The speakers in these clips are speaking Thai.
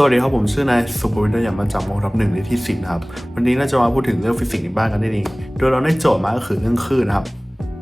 สวัสดีครับผมชื่อนายสุภวิทย์ยามาจากมองรับหนึ่งในที่สิบนะครับ วันนี้เราจะมาพูดถึงเรื่องฟิสิกส์ในบ้านกันนั่นเองโดยเราได้โจทย์มาก็คือเรื่องคลื่นนะครับ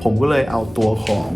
ผมก็เลยเอาตัวของ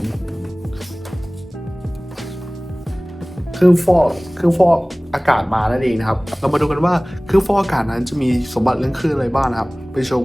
เครื่องฟอกเครื่องฟอกอากาศมานั่นเองนะครับ เรามาดูกันว่าเครื่องฟอกอากาศนั้นจะมีสมบัติเรื่องคลื่นอะไรบ้างนะครับ ไปชม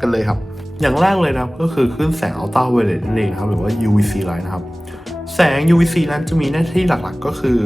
กันเลยครับ อย่างแรกเลยนะครับก็คือคลื่นแสงอัลตราไวโอเลตนั่นเองครับหรือว่า UVC light นะครับ แสง UVC นั้นจะมีหน้าที่หลักๆ ก็คือ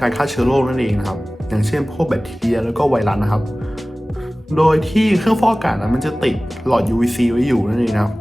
การฆ่าเชื้อโรคนั่นเองนะครับ อย่างเช่นพวกแบคทีเรียแล้วก็ไวรัสนะครับ โดยที่เครื่องฟอกอากาศนั้นมันจะติดหลอด UVC ไว้อยู่นั่นเองนะครับ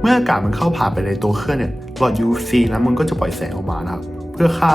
เมื่ออากาศมันเข้าผ่านไปในตัวเครื่องเนี่ยหลอด UVC นั้นมันก็จะปล่อยแสงออกมานะครับ เพื่อฆ่า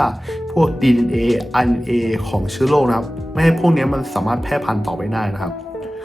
พวก DNA RNA ของเชื้อโรคนะครับ ไม่ให้พวกนี้มันสามารถแพร่พันธุ์ต่อไปได้นะครับ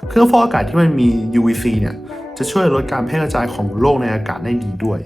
เครื่องฟอกอากาศที่มันมี UVC เนี่ยจะช่วยลดการแพร่กระจายของโรคในอากาศได้ดีด้วย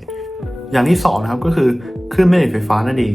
อย่างที่สองนะครับก็คือคลื่นแม่เหล็กไฟฟ้านั่นเอง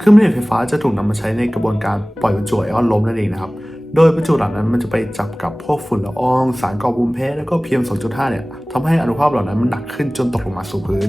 คลื่นแม่เล็กไฟฟ้าจะถูกนำมาใช้ในกระบวนการปล่อยประจุไอออนลมนั่นเองนะครับ โดยประจุเหล่านั้นมันจะไปจับกับพวกฝุ่นละออง สารก่อภูมิแพ้แล้วก็ PM 2.5 เนี่ยทำให้อนุภาคเหล่านั้นมันหนักขึ้นจนตกลงมาสู่พื้น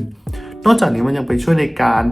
นอกจากนี้มันยังไปช่วยในการ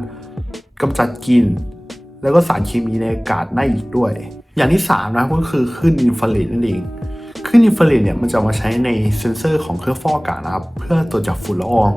กำจัดกลิ่นแล้วก็สารเคมีในอากาศได้อีกด้วย อย่างที่สามนะก็คือคลื่นอินฟราเรดนั่นเองคลื่นอินฟราเรดเนี่ยมันจะมาใช้ในเซ็นเซอร์ของเครื่องฟอกอากาศนะครับ เพื่อตรวจจับฝุ่นละออง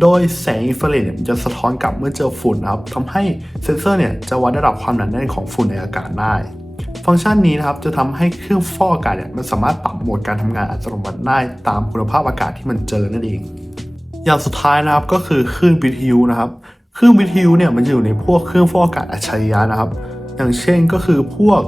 โดยแสงอินฟราเรดเนี่ยจะสะท้อนกลับเมื่อเจอฝุ่นนะครับทำให้เซ็นเซอร์เนี่ยจะวัดระดับความหนาแน่นของฝุ่นในอากาศได้ ฟังก์ชันนี้นะครับจะทำให้เครื่องฟอกอากาศเนี่ยมันสามารถปรับโหมดการทำงานอัตโนมัติได้ตามคุณภาพอากาศที่มันเจอนั่นเอง อย่างสุดท้ายนะครับก็คือคลื่นวิทยุนะครับคลื่นวิทยุเนี่ยมันจะอยู่ในพวกเครื่องฟอกอากาศอัจฉริยะนะครับ อย่างเช่นก็คือพวก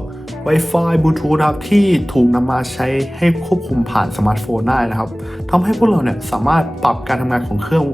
Wi-Fi บลูทูธนะครับที่ถูกนำมาใช้ให้ควบคุมผ่านสมาร์ทโฟนได้นะครับทำให้พวกเราเนี่ยสามารถปรับการทำงานของเครื่อง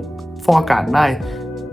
ฟอกอากาศได้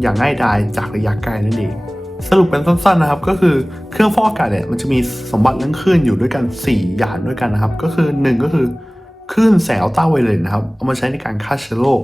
อย่างง่ายดายจากระยะไกลนั่นเองสรุปเป็นสั้นๆนะครับ ก็คือเครื่องฟอกอากาศเนี่ยมันจะมีสมบัติเรื่องคลื่นอยู่ด้วยกัน 4 อย่างด้วยกันนะครับ ก็คือ 1 ก็คือคลื่นแสงอัลตราไวโอเลตนะครับ เอามาใช้ในการฆ่าเชื้อโรค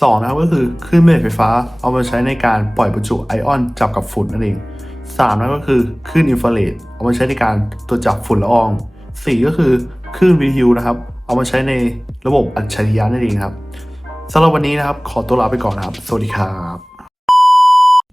สองนะครับก็คือคลื่นแม่เหล็กไฟฟ้า เอามาใช้ในการปล่อยประจุไอออนจับกับฝุ่นนั่นเอง สามนก็คือคลื่นอินฟราเรดเอามาใช้ในการตรวจจับฝุ่นละอองสี่ก็คือคลื่นวิทยุนะครับ เอามาใช้ในระบบอัจฉริยะนั่นเองครับสำหรับวันนี้นะครับ ขอตัวลาไปก่อนนะครับ สวัสดีครับ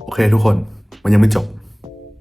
โอเคทุกคนมันยังไม่จบ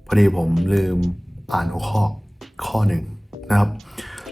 พอดีผมลืมอ่านหัวข้อข้อหนึ่งนะครับ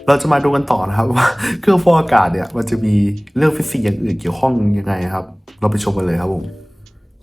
เราจะมาดูกันต่อนะครับว่าเครื่องฟอกอากาศเนี่ยมันจะมีเรื่องฟิสิกส์อย่างอื่นเกี่ยวข้องยังไงครับ เราไปชมกันเลยครับผม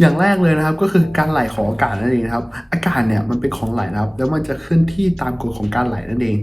อย่างแรกเลยนะครับก็คือการไหลของอากาศนั่นเองนะครับ อากาศเนี่ยมันเป็นของไหลนะครับ แล้วมันจะเคลื่อนที่ตามกฎของการไหลนั่นเอง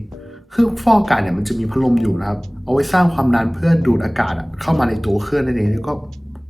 เครื่องฟอกอากาศเนี่ยมันจะมีพัดลมอยู่นะครับ เอาไว้สร้างความดันเพื่อดูดอากาศเข้ามาในตัวเครื่องนั่นเองแล้วก็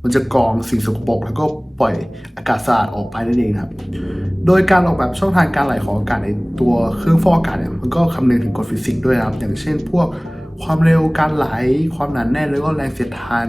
มันจะกรองสิ่งสกปรกแล้วก็ปล่อยอากาศสะอาดออกไปนั่นเองครับ โดยการออกแบบช่องทางการไหลของอากาศในตัวเครื่องฟอกอากาศเนี่ยมันก็คำนึงถึงกฎฟิสิกส์ด้วยนะครับ อย่างเช่น พวกความเร็วการไหล ความหนาแน่นแล้วก็แรงเสียดทาน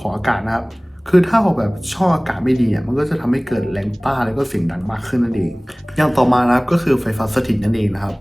ของอากาศนะครับ คือถ้าออกแบบช่องอากาศไม่ดีเนี่ยมันก็จะทำให้เกิดแรงต้านแล้วก็เสียงดังมากขึ้นนั่นเอง อย่างต่อมานะครับก็คือไฟฟ้าสถิตนั่นเองนะครับ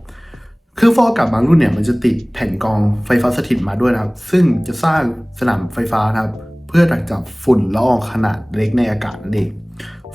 คือฟอกอากาศบางรุ่นเนี่ยมันจะติดแผ่นกรองไฟฟ้าสถิตมาด้วยนะครับ ซึ่งจะสร้างสนามไฟฟ้านะครับ เพื่อดักจับฝุ่นละอองขนาดเล็กในอากาศนั่นเอง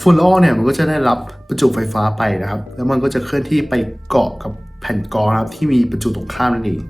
ฝุ่นละอองเนี่ยมันก็จะได้รับประจุไฟฟ้าไปนะครับ แล้วมันก็จะเคลื่อนที่ไปเกาะกับแผ่นกรองนะครับที่มีประจุตรงข้ามนั่นเอง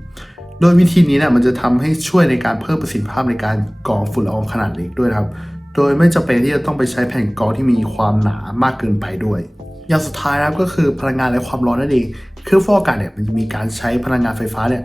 โดยวิธีนี้เนี่ยมันจะทำให้ช่วยในการเพิ่มประสิทธิภาพในการกรองฝุ่นละอองขนาดเล็กด้วยนะครับ โดยไม่จำเป็นที่จะต้องไปใช้แผ่นกรองที่มีความหนามากเกินไปด้วย อย่างสุดท้ายนะครับก็คือพลังงานและความร้อนนั่นเองเครื่องฟอกอากาศเนี่ยมันจะมีการใช้พลังงานไฟฟ้าเนี่ย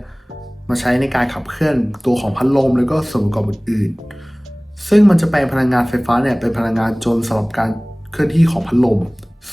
มาใช้ในการขับเคลื่อนตัวของพัดลมแล้วก็ส่วนประกอบอื่นๆ ซึ่งมันจะแปลงพลังงานไฟฟ้าเนี่ยเป็นพลังงานจนสำหรับการเคลื่อนที่ของพัดลม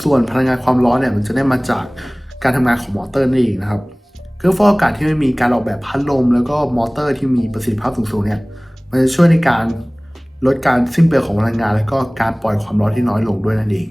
ส่วนพลังงานความร้อนเนี่ยมันจะได้มาจากการทำงานของมอเตอร์นั่นเองนะครับ เครื่องฟอกอากาศที่ไม่มีการออกแบบพัดลม แล้วก็มอเตอร์ที่มีประสิทธิภาพสูงๆเนี่ย มันจะช่วยในการ ลดการสิ้นเปลืองของพลังงาน แล้วก็การปล่อยความร้อนที่น้อยลงด้วยนั่นเอง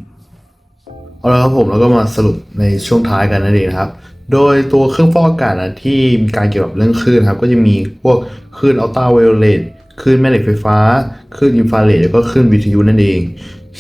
เอาละครับผมแล้วก็มาสรุปในช่วงท้ายกันนั่นเองครับ โดยตัวเครื่องฟอกอากาศนะที่มีการเกี่ยวกับเรื่องคลื่นครับก็จะมีพวกคลื่นอัลตราไวโอเลตคลื่นแม่เหล็กไฟฟ้าคลื่นอินฟราเรดแล้วก็คลื่นวิทยุนั่นเอง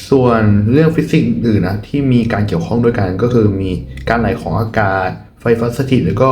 ส่วนเรื่องฟิสิกส์อื่นนะที่มีการเกี่ยวข้องด้วยกันก็คือมีการไหลของอากาศ ไฟฟ้าสถิตแล้วก็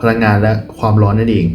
พลังงานและความร้อนนั่นเอง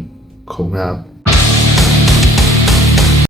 ขอบคุณครับ